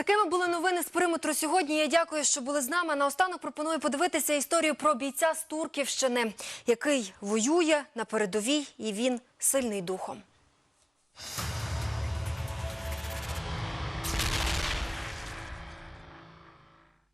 Такими були новини з периметру сьогодні. Я дякую, що були з нами. Наостанок пропоную подивитися історію про бійця з Турківщини, який воює на передовій, і він сильний духом.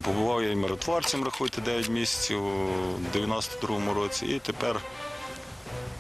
Побував я і миротворцем, рахуйте, 9 місяців у 92-му році. І тепер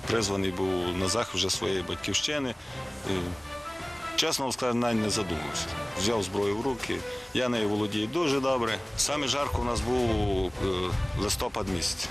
призваний був на захист вже своєї батьківщини. Чесно сказати, навіть не задумався. Взяв зброю в руки. Я нею володію дуже добре. Саме жарко у нас був е, листопад місяць.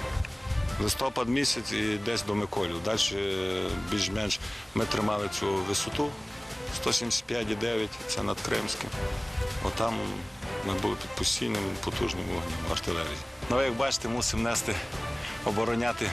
Листопад місяць і десь до Миколів. Далі е, більш-менш ми тримали цю висоту 175,9, це над Кримським. Отам ми були під постійним потужним вогнем артилерії. Ну, як бачите, мусимо нести, обороняти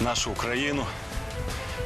нашу Україну,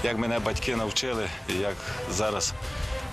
як мене батьки навчили, і як зараз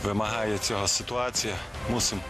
вимагає цього ситуація, мусимо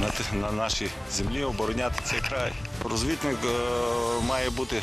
на, на нашій землі обороняти цей край. Розвідник е, має бути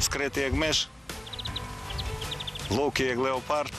скритий як миш, ловкий як леопард,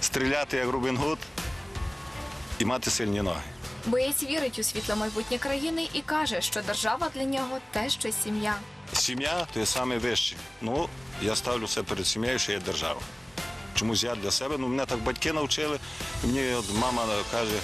стріляти як Рубін Гуд і мати сильні ноги. Боєць вірить у світле майбутнє країни і каже, що держава для нього те, що сім'я. Сім'я то є найвище. Ну, я ставлю все перед сім'єю, що є держава. Чомусь я для себе, ну мене так батьки навчили. І мені от мама каже,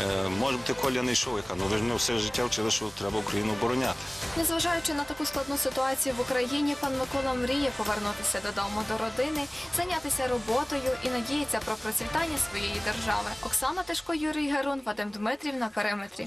е, може бути Коля не йшов. Я кажу, ну ви ж мене все життя вчили, що треба Україну обороняти. Незважаючи на таку складну ситуацію в Україні, пан Микола мріє повернутися додому до родини, зайнятися роботою і надіється про процвітання своєї держави. Оксана Тишко, Юрій Герун, Вадим Дмитрів на периметрі.